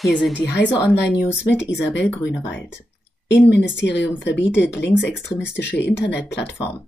Hier sind die Heise Online News mit Isabel Grünewald. Innenministerium verbietet linksextremistische Internetplattform.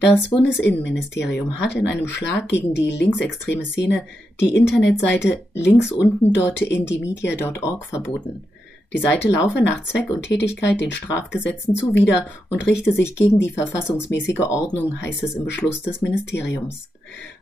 Das Bundesinnenministerium hat in einem Schlag gegen die linksextreme Szene die Internetseite linksunten.indimedia.org verboten. Die Seite laufe nach Zweck und Tätigkeit den Strafgesetzen zuwider und richte sich gegen die verfassungsmäßige Ordnung, heißt es im Beschluss des Ministeriums.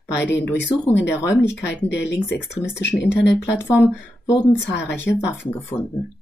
Bei den Durchsuchungen der Räumlichkeiten der linksextremistischen Internetplattform wurden zahlreiche Waffen gefunden.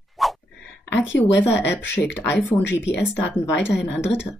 AccuWeather App schickt iPhone GPS-Daten weiterhin an Dritte.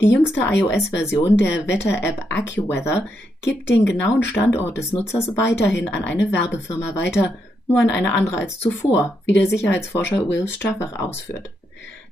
Die jüngste iOS-Version der Wetter-App AccuWeather gibt den genauen Standort des Nutzers weiterhin an eine Werbefirma weiter, nur an eine andere als zuvor, wie der Sicherheitsforscher Will Staffach ausführt.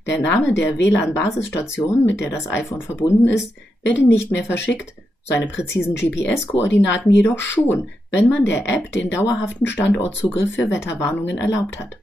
Der Name der WLAN-Basisstation, mit der das iPhone verbunden ist, werde nicht mehr verschickt, seine präzisen GPS-Koordinaten jedoch schon, wenn man der App den dauerhaften Standortzugriff für Wetterwarnungen erlaubt hat.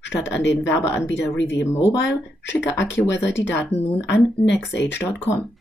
Statt an den Werbeanbieter Reveal Mobile schicke AccuWeather die Daten nun an nexage.com.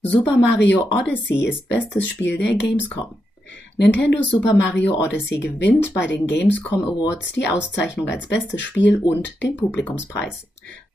Super Mario Odyssey ist bestes Spiel der Gamescom. Nintendo Super Mario Odyssey gewinnt bei den Gamescom Awards die Auszeichnung als bestes Spiel und den Publikumspreis.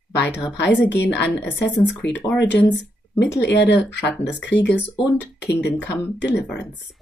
Weitere Preise gehen an Assassin's Creed Origins, Mittelerde, Schatten des Krieges und Kingdom Come Deliverance.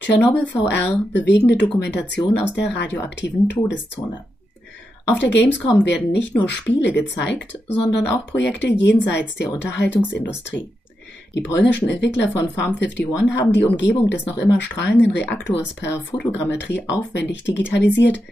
Chernobyl VR bewegende Dokumentation aus der radioaktiven Todeszone. Auf der Gamescom werden nicht nur Spiele gezeigt, sondern auch Projekte jenseits der Unterhaltungsindustrie. Die polnischen Entwickler von Farm 51 haben die Umgebung des noch immer strahlenden Reaktors per Fotogrammetrie aufwendig digitalisiert.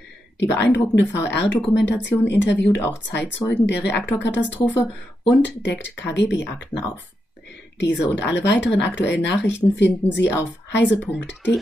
Die beeindruckende VR-Dokumentation interviewt auch Zeitzeugen der Reaktorkatastrophe und deckt KGB-Akten auf. Diese und alle weiteren aktuellen Nachrichten finden Sie auf heise.de.